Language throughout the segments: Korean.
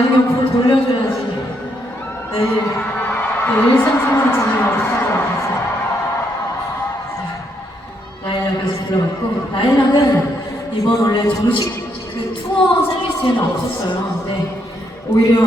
양옆으로 돌려줘야지. 내일 또 일상생활이 진행하고 못했어 라일락까지 불러봤고 라일락은 이번 원래 정식 그 투어 셀리스트에는 없었어요. 근데 오히려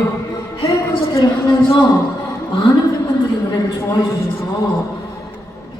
해외 콘서트를 하면서 많은 팬분들이 노래를 좋아해 주셔서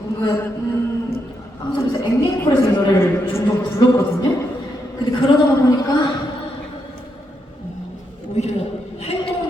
뭔가 음, 항상 그래서 앵앵콜에서 이 노래를 종종 불렀거든요. 근데 그러다 보니까 음, 오히려 활동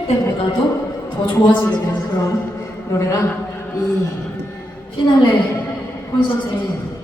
때보다도 더 좋아지게 되는 그런 노래랑 이 피날레 콘서트인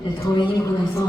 이제 더 이닝군에서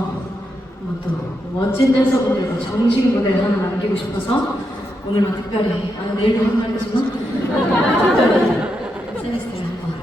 어, 또 멋진 댄서분들과 정식 무대를 하나 남기고 싶어서 오늘만 특별히 아니 내일도 한번 하겠지만 특별히 세레스트를 한번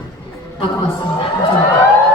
갖고 왔습니다. 감사합니다.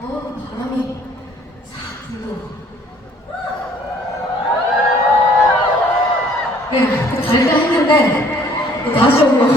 어, 바람이 싹 불고. 네, 갈때 했는데 다시 오고.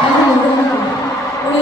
다시 오고. 우리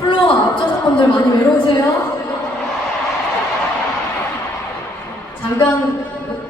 플로어 앞좌석분들 많이 외로우세요? 잠깐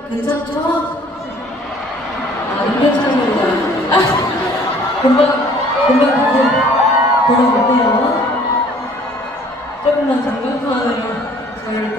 괜찮죠? 아, 안 괜찮습니다. 금방 금방 돌아올게요. 조금만 장갑하네요. 저를 또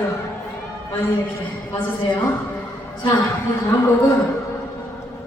많이 이렇게 맞으세요. 자, 이 다음 곡은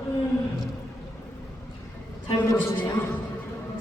음, 잘 부르고 싶네요.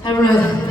잘 불러요.